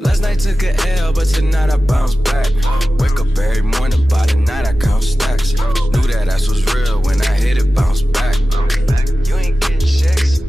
Last night took a L, but tonight I bounce back. Wake up every morning, by the night I count stacks. Knew that ass was real when I hit it, bounce back. You ain't getting checks.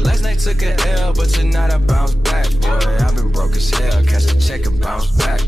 Last night took a L, but tonight I bounce back. Boy, I've been broke as hell, catch the check and bounce back.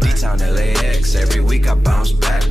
D-Town LAX, every week I bounce back.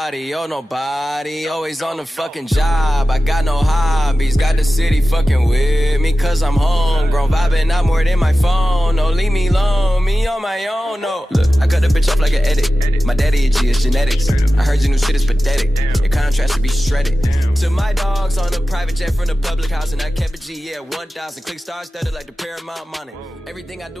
Nobody, oh nobody, always on the fucking job. I got no hobbies, got the city fucking with me, cause I'm homegrown. Vibing out more than my phone, no, leave me alone, me on my own, no. Look, I cut the bitch off like an edit. My daddy a G, it's genetics. I heard your new shit is pathetic. Your contrast should be shredded. To my dogs on a private jet from the public house, and I kept a G, yeah, 1,000. Click stars studded like the Paramount money. Everything I do.